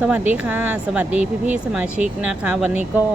สวัสดีค่ะ สวัสดีพี่ๆสมาชิกนะคะ วันนี้ก็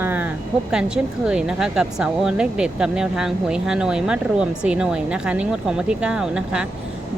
มาพบกันเช่นเคยนะคะ กับเสาโอนเลขเด็ดกับแนวทางหวยฮานอยมัดรวม4หน่วยนะคะ ในงวดของวันที่ 9 นะคะ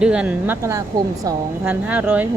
เดือนมกราคม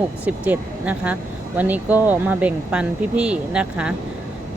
2567 นะคะ วันนี้ก็มาแบ่งปันพี่ๆนะคะ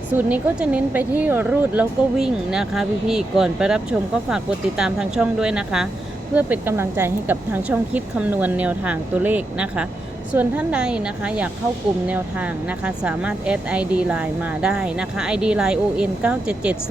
สูตรนี้ก็จะเน้นไปที่รูดแล้วก็วิ่งนะคะพี่ๆก่อนไปรับชมก็ฝากกดติดตามทางช่องด้วยนะคะ เพื่อเป็นกำลังใจให้กับทางช่องคิดคำนวณแนวทางตัวเลขนะคะ ส่วนท่านใดนะคะ อยากเข้ากลุ่มแนวทางนะคะ สามารถแอด ID Line มาได้นะคะ ID Line ON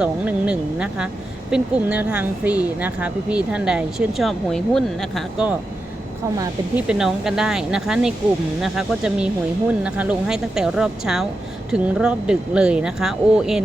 977211 นะคะ เป็นกลุ่มแนวทางฟรีนะคะ พี่ๆท่านใดชื่นชอบหวยหุ้นนะคะ ก็เข้ามาเป็นพี่เป็นน้องกันได้นะคะ ในกลุ่มนะคะก็จะมีหวยหุ้นนะคะ ลงให้ตั้งแต่รอบเช้าถึงรอบดึกเลยนะคะ ON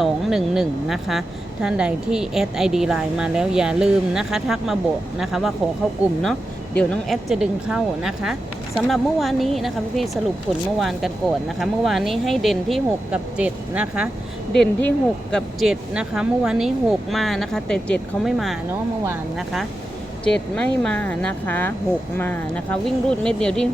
977211 นะคะ ท่านใดที่แอด ID Line มาแล้วอย่าลืมนะคะ ทักมาบอกนะคะ ว่าขอเข้ากลุ่มเนาะเดี๋ยวน้องแอดจะดึงเข้านะคะ สำหรับเมื่อวานนี้นะคะพี่ๆสรุปผลเมื่อวานกันก่อนนะคะ เมื่อวานนี้ให้เด่นที่ 6 กับ 7 นะคะ เด่นที่ 6 กับ 7 นะคะ เมื่อวานนี้ 6 มานะคะ แต่ 7เขาไม่มาเนาะเมื่อวานนะคะ 7 ไม่มานะคะ 6 มานะคะ วิ่งรูดเม็ดเดียวที่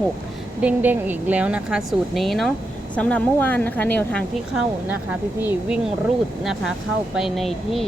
6 เด้งๆอีกแล้วนะคะ สูตรนี้เนาะสำหรับเมื่อวานนะคะแนวทางที่เข้านะคะพี่ๆวิ่งรูดนะคะเข้าไปในที่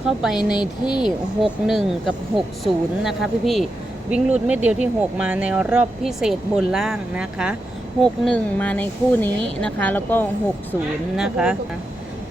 เข้าไปในที่ 61 กับ 60 นะคะพี่ๆ วิ่งรูดเม็ดเดียวที่ 6 มาในรอบพิเศษบนล่างนะคะ 61 มาในคู่นี้นะคะ แล้วก็ 60 นะคะ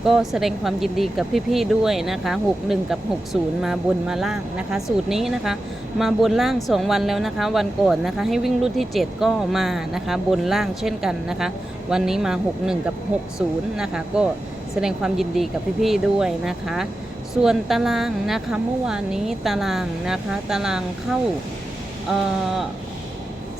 ก็แสดงความยินดีกับพี่ๆด้วยนะคะ 61 กับ 60 มาบนมาล่างนะคะ สูตรนี้นะคะ มาบนล่าง 2 วันแล้วนะคะ วันก่อนนะคะ ให้วิ่งรุ่นที่ 7 ก็มานะคะ บนล่างเช่นกันนะคะ วันนี้มา 61 กับ 60 นะคะ ก็แสดงความยินดีกับพี่ๆด้วยนะคะ ส่วนตารางนะคะเมื่อวานนี้ตารางนะคะ ตารางเข้า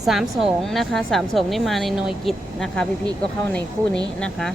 สามสองนะคะสามสองนี่มาในนอยกิจนะคะ พี่พี่ก็เข้าในคู่นี้นะคะ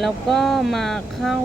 แล้วก็มาเข้า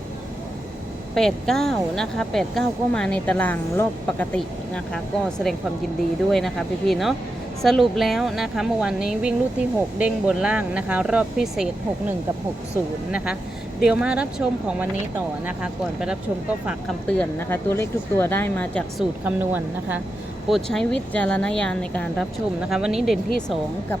แปดเก้านะคะแปดเก้าก็มาในตารางรอบปกตินะคะ ก็แสดงความยินดีด้วยนะคะ พี่พี่เนาะ สรุปแล้วนะคะเมื่อวานนี้วิ่งรูดที่ 6 เด้งบนล่างนะคะ รอบพิเศษ 61 กับ 60 นะคะ เดี๋ยวมารับชมของวันนี้ต่อนะคะ ก่อนไปรับชมก็ฝากคำเตือนนะคะ ตัวเลขทุกตัวได้มาจากสูตรคำนวณนะคะ โปรดใช้วิจารณญาณในการรับชมนะคะ วันนี้เด่นที่ 2 กับ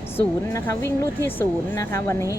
0 นะคะ วิ่งรูดที่ 0 นะคะ วันนี้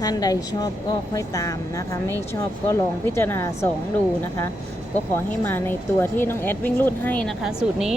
ท่านใดชอบก็ค่อยตามนะคะ ไม่ชอบก็ลองพิจารณา2ดูนะคะ ก็ขอให้มาในตัวที่น้องแอดวิ่งรูดให้นะคะ สูตรนี้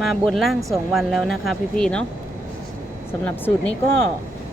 มาบนล่าง2วันแล้วนะคะ พี่ๆเนาะสำหรับสูตรนี้ก็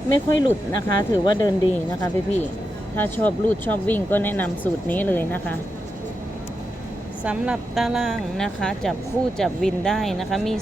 ไม่ค่อยหลุดนะคะ ถือว่าเดินดีนะคะพี่ๆถ้าชอบรูดชอบวิ่งก็แนะนำสูตรนี้เลยนะคะสำหรับตารางนะคะ จับคู่จับวินได้นะคะ มี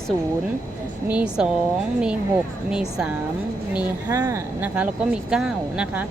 0 มี 2 มี 6 มี 3 มี 5 นะคะ แล้วก็มี 9 นะคะ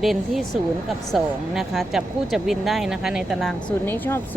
เด่นที่ 0 กับ 2 นะคะ จับคู่จับวินได้นะคะ ในตารางสูตรนี้ชอบ 02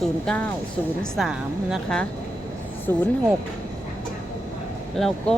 09 03 นะคะ 06 แล้วก็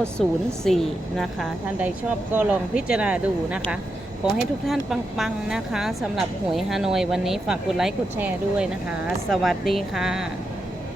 04 นะคะ ท่านใดชอบก็ลองพิจารณาดูนะคะ ขอให้ทุกท่านปัง ๆ นะคะสำหรับหวยฮานอยวันนี้ฝากกดไลค์กดแชร์ด้วยนะคะ สวัสดีค่ะ